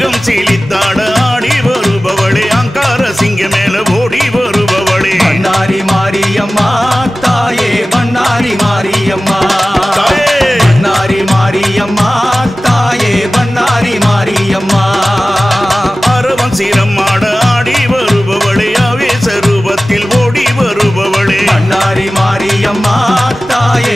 தங்கம் சீலித்தாட ஆடி வருபவளே அங்கார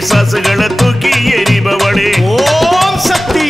பிசாசுகளை தூக்கி எறிபவளே. ஓம் சக்தி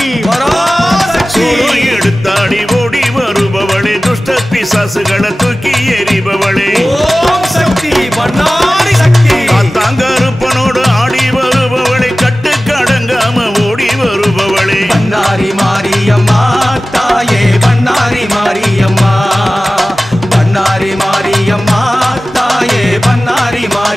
எடுத்தாடி ஓடி வருபவளே. துஷ்ட பிசாசுகளை தூக்கி எறிபவளே. ஓம் சக்தி பண்ணாரி சக்தி. காத்தாங்க இருப்ப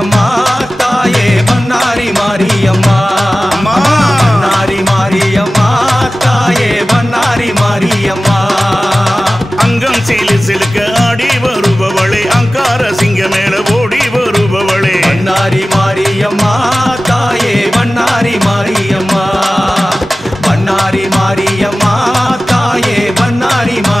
María.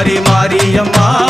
மாறி மாரியம்மா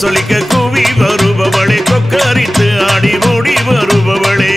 சொலிக்க குவி வருபவளே கொக்கரித்து ஆடி ஓடி வருபவளே.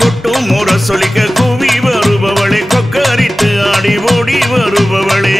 கொட்டும் முற சொலிக்க குவி வருபவளே கொக்கரித்து ஆடி ஓடி வருபவளே.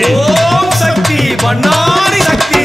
சக்தி பண்ணாரி சக்தி!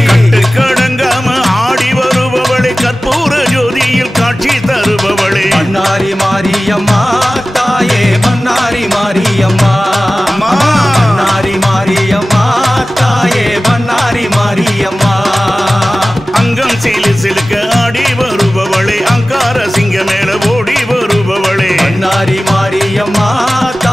கடங்காம ஆடி வருபவளே கற்பூர ஜோதியில் காட்சி தருபவளே. பண்ணாரி மாரியம்மா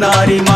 வந்தாரின்